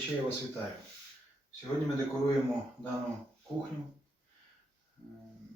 глядачі, я вас вітаю. Сьогодні ми декоруємо дану кухню. Ем,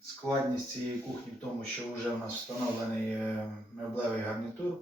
Складність цієї кухні в тому, що вже у нас встановлений е, меблевий гарнітур.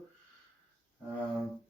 Ем,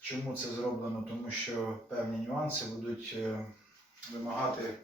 Чому це зроблено? Тому що певні нюанси будуть е, вимагати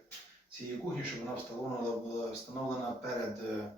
цієї кухні, щоб вона встановлена була встановлена перед е,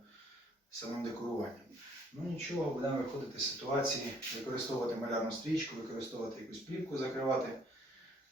самим декоруванням. Ну нічого, будемо виходити з ситуації, використовувати малярну стрічку, використовувати якусь плівку, закривати.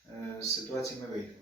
Е, З ситуації ми вийдемо.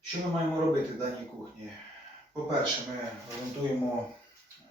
Що ми маємо робити в даній кухні? По-перше, ми ґрунтуємо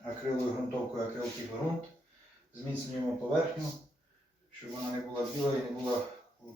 акриловою ґрунтовкою акрилків ґрунт, зміцнюємо поверхню, щоб вона не була біла і не була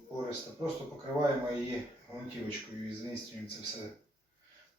пориста. Просто покриваємо її ґрунтівочкою і зміцнюємо це все.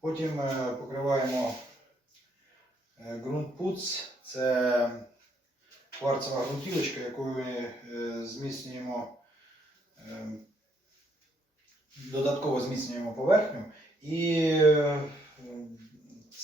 Потім е, покриваємо е, ґрунт пуц. Це кварцева ґрунтівочка, якою ми е, зміцнюємо, е, додатково зміцнюємо поверхню і е,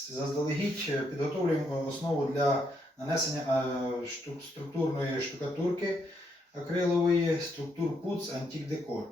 заздалегідь підготовлюємо основу для нанесення е, структурної штукатурки акрилової структур пуц Antique Decor.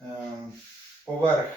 Е, Поверх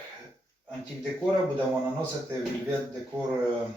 Decor будемо наносити Decor е,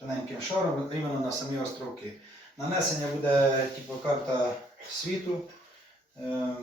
тоненьким шаром іменно на самі островки. Нанесення буде типу карта світу е,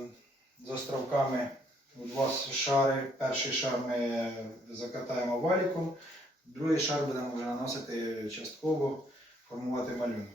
з островками у два шари. Перший шар ми закатаємо валіком, другий шар будемо вже наносити частково, формувати малюнок.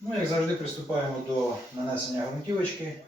Ну, як завжди, приступаємо до нанесення ґрунтівочки.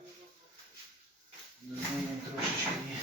Трошечки. її.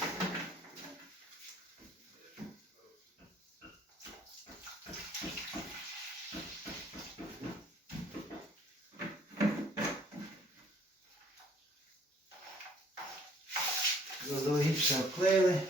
Заздалегідь все обклеїли,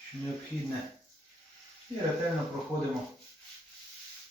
що необхідне. І ретельно проходимо,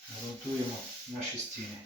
грунтуємо наші стіни.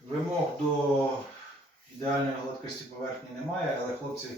Вимог до ідеальної гладкості поверхні немає, але хлопці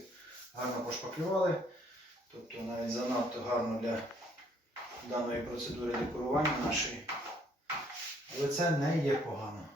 гарно пошпаклювали. Тобто навіть занадто гарно для даної процедури декорування нашої. Але це не є погано.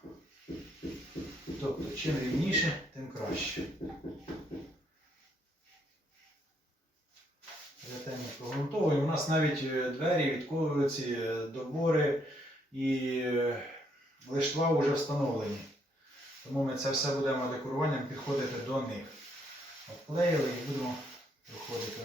Тобто, чим рівніше, тим краще. Ретельно прогрунтовуємо. У нас навіть е, двері, відковують ці е, добори і е, лиштва вже встановлені. Тому ми це все будемо декоруванням підходити до них. Обклеїли і будемо проходити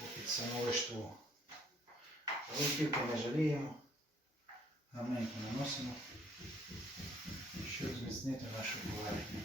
попід саму лиштву. Грунтівки не жаліємо. Гарненько наносимо щоб зміцнити нашу поверхню.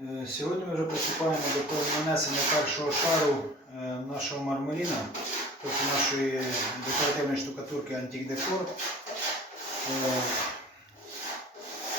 Е, Сьогодні ми вже приступаємо до нанесення першого шару е, нашого мармеліна, тобто нашої декоративної штукатурки Antique Decor. Е,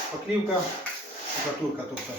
Шпаклівка, штукатурка, тобто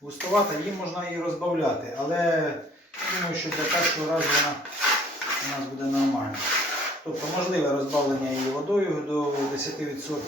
густовата, її можна і розбавляти, але думаю, що для першого разу вона у нас буде нормально. Тобто можливе розбавлення її водою до 10%.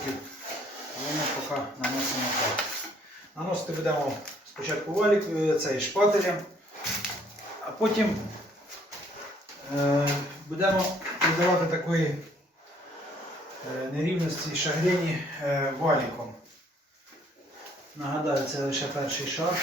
Але поки наносимо так. Наносити будемо спочатку валік, е, цей шпателем, а потім е, будемо додавати такої е, нерівності шагрені е, валіком. Нагадаю, це лише перший шар.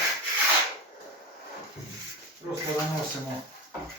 Просто наносимо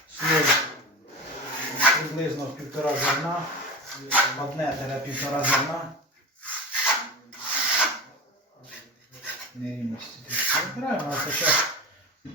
слой приблизно півтора зерна, одне півтора зерна. Нерівності. Вибираємо, але хоча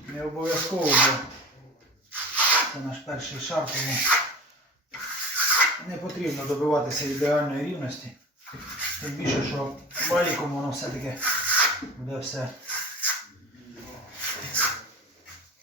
не обов'язково, бо це наш перший шар, тому не потрібно добиватися ідеальної рівності. Тим більше, що валіком воно все-таки буде все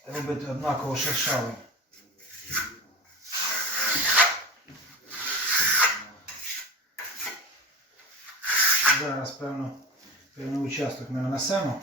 робити однаково шершавим. Зараз, певно, певний участок ми нанесемо.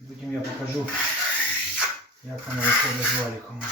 І потім я покажу, як воно виходить з валіком.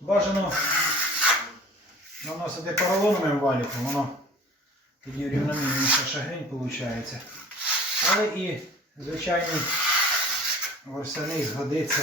Бажано наносити поролоновим валіком, воно тоді рівномірніша шагрень виходить. Але і звичайний ворсяний згодиться.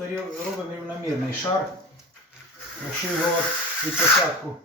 Рівномірний шар. Якщо його від початку,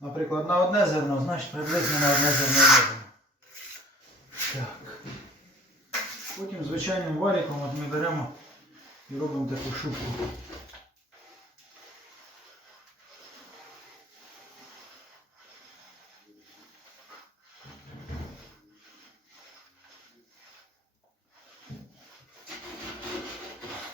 наприклад, на одне зерно, значить приблизно на одне зерно робимо. Так. Потім звичайним валіком от ми беремо і робимо таку шубку.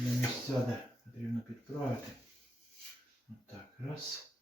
Є місця, де потрібно підправити. Отак, раз.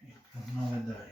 І погнали далі.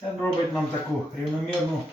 Це робить нам таку рівномірну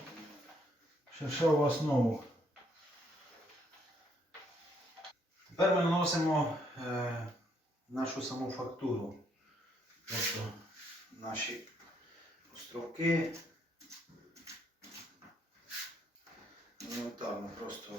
шершову основу. Тепер ми наносимо е, нашу саму фактуру. Тобто наші островки. Елементарно просто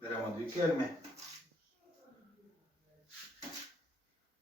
беремо дві кельми,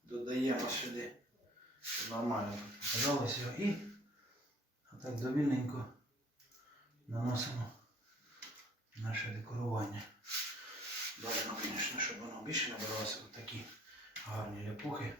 додаємо сюди, нормально показалося і отак довільненько наносимо наше декорування. Бажано, звісно, щоб воно більше набиралося такі гарні ляпухи.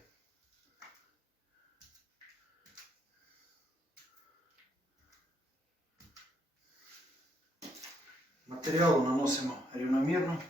Матеріалу наносимо рівномірно,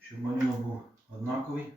щоб малюнок був однаковий.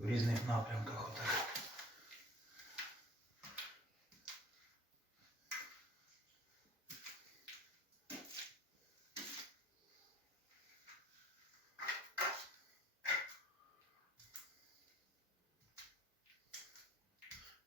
В різних напрямках. Отак.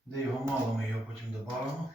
Де його мало, ми його потім додамо.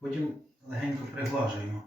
Потім легенько приглажуємо,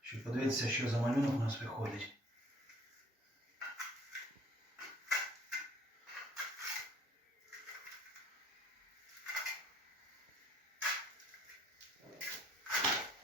щоб подивитися, що за малюнок у нас виходить.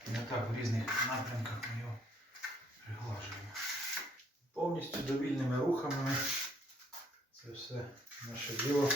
І отак в різних напрямках ми його приглажуємо. Повністю довільними рухами це все наше діло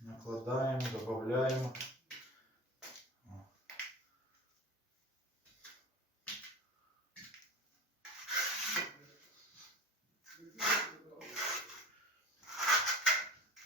накладаємо, додаємо.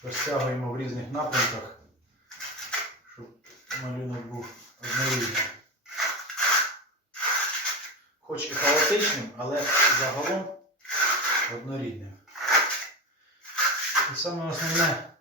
Розтягуємо в різних напрямках, щоб малюнок був однорідним. Хоч і хаотичним, але загалом однорідним. І саме основне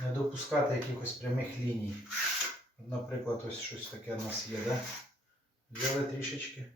не допускати якихось прямих ліній. Наприклад, ось щось таке у нас є, да? Взяли трішечки,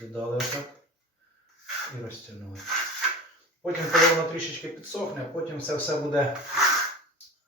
додали отак і розтягнули. Потім, коли воно трішечки підсохне, потім це все буде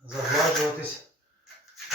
заглажуватись,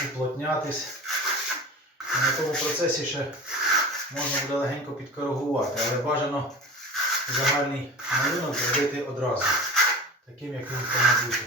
уплотнятись. І на тому процесі ще можна буде легенько підкоригувати, але бажано загальний малюнок зробити одразу, таким, як він повинен бути.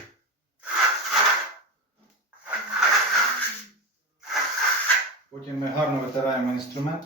Потім ми гарно витираємо інструмент.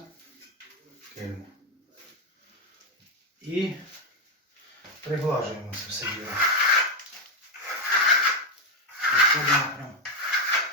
І приглажуємо це все діло.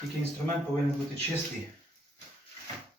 Тільки інструмент повинен бути чистий,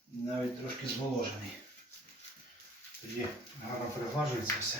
навіть трошки зволожений. Тоді гарно приглажується все.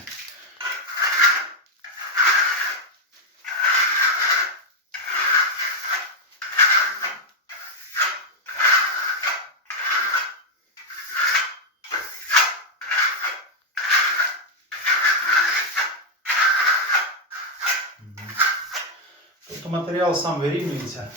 Матеріал сам вирівнюється.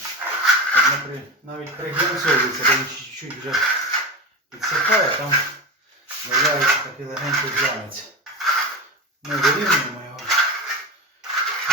Навіть приглянцовується, де він чуть-чуть вже підсихає, там з'являється такий легенький глянець. Ми вирівнюємо його,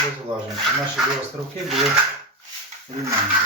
розглажуємо, наші дві островки були рівненькі.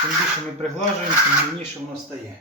Чим більше ми приглажуємо, тим рівніше воно стає.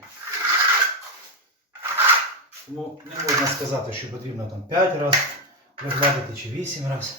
Тому не можна сказати, що потрібно там 5 разів пригладити чи 8 разів.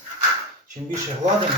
Чим більше гладимо,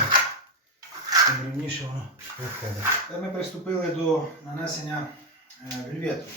тим рівніше воно виходить. Ми приступили до нанесення е, вельвету.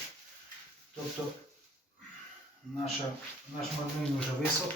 Тобто наша, наш мармин вже висох.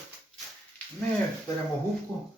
Ми беремо губку,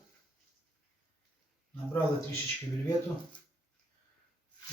набрали трішечки вельвету.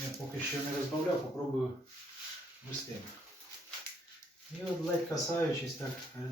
Я поки що не розбавляв, попробую густим. І от ледь касаючись, так,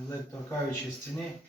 ледь торкаючи стіни,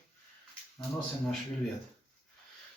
наносимо наш вельвет.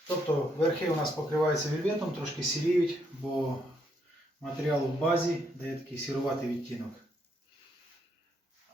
Тобто верхи у нас покриваються вельветом, трошки сіріють, бо матеріал в базі дає такий сіруватий відтінок.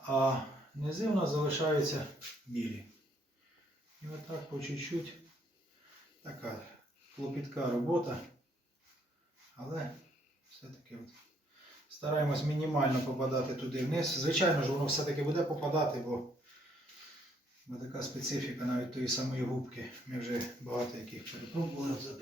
А низи у нас залишаються білі. І отак по чуть-чуть така клопітка робота. Але все-таки от стараємось мінімально попадати туди вниз. Звичайно ж, воно все-таки буде попадати, бо, бо така специфіка навіть тої самої губки. Ми вже багато яких перепробували, от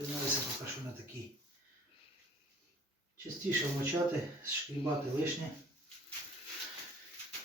поки що на такій. Частіше вмочати, шкрібати лишнє.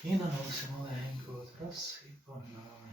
І наносимо легенько от раз і погнали.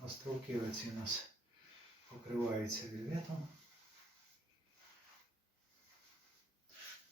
Островки оці у нас покриваються вільветом.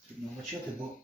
Потрібно мочити, бо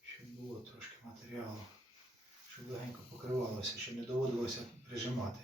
щоб було трошки матеріалу, щоб легенько покривалося, щоб не доводилося прижимати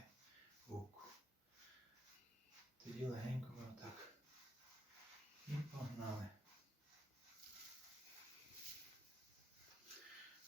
губку. Тоді легенько ми отак. І погнали.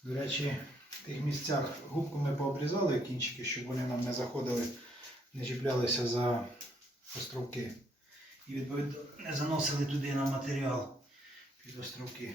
До речі, в тих місцях губку ми пообрізали кінчики, щоб вони нам не заходили, не чіплялися за островки. І відповідно не заносили туди на матеріал під островки.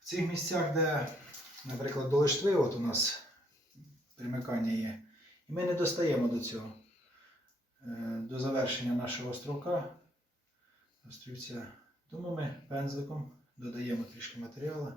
В цих місцях, де, наприклад, до лиштви, от у нас примикання є, і ми не достаємо до цього, е, до завершення нашого островка, острівця. Тому ми пензликом додаємо трішки матеріалу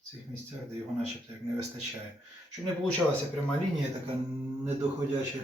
в цих місцях, де його начебто як не вистачає. Щоб не вийшла пряма лінія, така не доходяча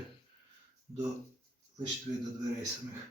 до лиштви, до дверей самих.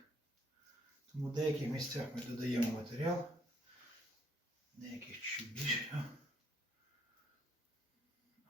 Тому в деяких місцях ми додаємо матеріал, деяких чуть більше. його.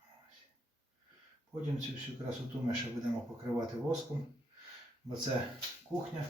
Ось. Потім цю всю красоту ми ще будемо покривати воском, бо це кухня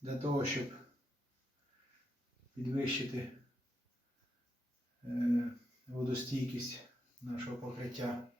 для того, щоб підвищити е, водостійкість нашого покриття.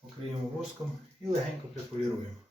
Покриємо воском і легенько приполіруємо.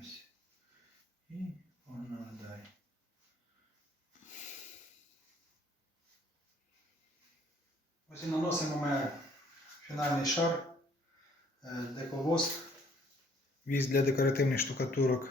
Ось. І погнали далі. Ось наносимо ми фінальний шар, е, дековоск, віз для декоративних штукатурок.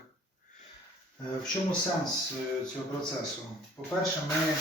Е, В чому сенс е, цього процесу? По-перше, ми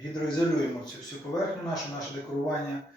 гідроізолюємо цю всю поверхню нашу, наше декорування.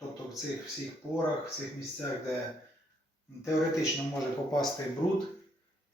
Тобто в цих всіх порах, в цих місцях, де теоретично може попасти бруд,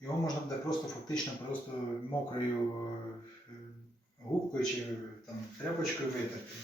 його можна буде просто фактично просто мокрою губкою чи там, тряпочкою витерти.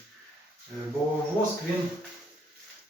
Е, Бо воск він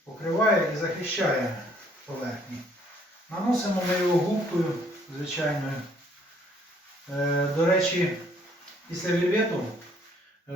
покриває і захищає поверхні. Наносимо ми його губкою звичайною. Е, До речі, після вільвету, е,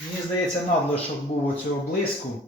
мені здається, надлишок був оцього блиску.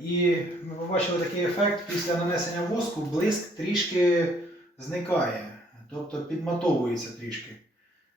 І ми побачили такий ефект після нанесення воску, блиск трішки зникає, тобто підматовується трішки.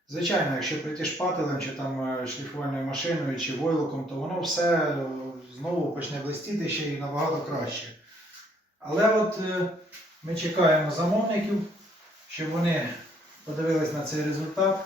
Звичайно, якщо прийти шпателем чи там е, шліфувальною машиною чи войлоком, то воно все е, знову почне блистіти ще й набагато краще. Але от е, ми чекаємо замовників, щоб вони подивились на цей результат.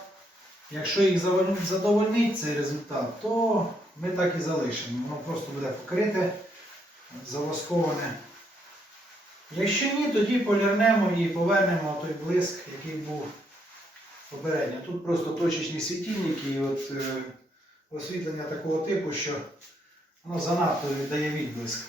Якщо їх задовольнить цей результат, то ми так і залишимо. Воно просто буде покрите, завосковане. Якщо ні, тоді полірнемо і повернемо той блиск, який був попередньо. Тут просто точечні світильники і от, е, освітлення такого типу, що воно занадто віддає відблиск.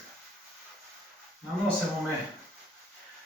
Наносимо ми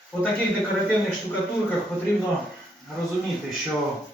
По таких декоративних штукатурках потрібно розуміти, що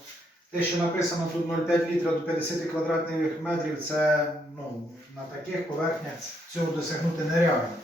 те, що написано тут 0,5 літра до 50 квадратних метрів, це ну, на таких поверхнях цього досягнути нереально.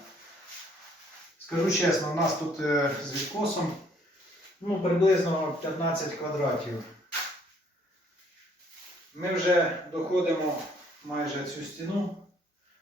Скажу чесно, у нас тут е, з відкосом ну, приблизно 15 квадратів. Ми вже доходимо майже цю стіну.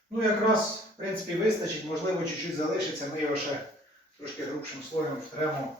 Ну, якраз, в принципі, вистачить, можливо, чуть-чуть залишиться. Ми його ще трошки грубшим слоєм втремо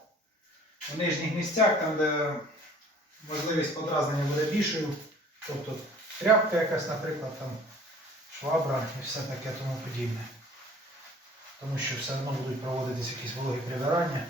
в нижніх місцях, там, де можливість подразнення буде більшою. Тобто тряпка якась, наприклад, там, швабра і все таке тому подібне. Тому що все одно будуть проводитись якісь вологі прибирання.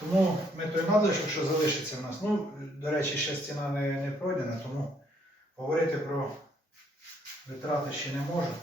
Тому ми той надлишок, що залишиться в нас. Ну, до речі, ще стіна не, не пройдена, тому говорити про витрати ще не можу.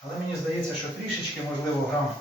Але мені здається, що трішечки, можливо, грам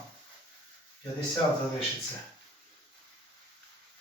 50 залишиться.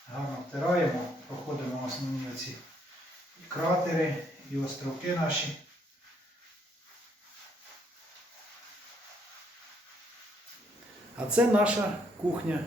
Гарно втираємо, проходимо основні оці і кратери, і островки наші. А це наша кухня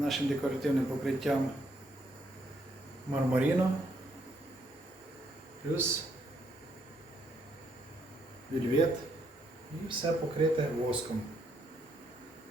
нашим декоративним покриттям мармаріно плюс вільвет і все покрите воском.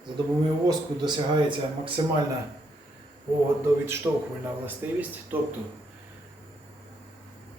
За допомогою воску досягається максимальна водовідштовхувальна властивість, тобто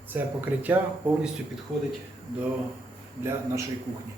це покриття повністю підходить до, для нашої кухні.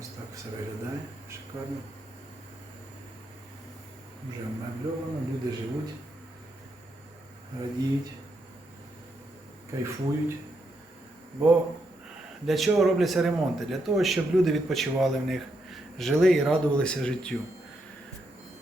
Ось так все виглядає шикарно. Вже мебльовано, люди живуть, радіють, кайфують. Бо для чого робляться ремонти? Для того, щоб люди відпочивали в них, жили і радувалися життю.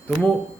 Тому,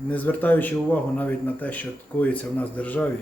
не звертаючи увагу навіть на те, що коїться в нас в державі,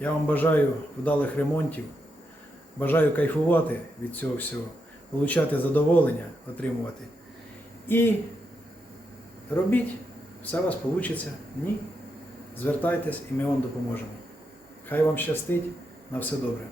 я вам бажаю вдалих ремонтів, бажаю кайфувати від цього всього, получати задоволення, отримувати. І робіть, все у вас вийде. Ні. Звертайтесь і ми вам допоможемо. Хай вам щастить, на все добре.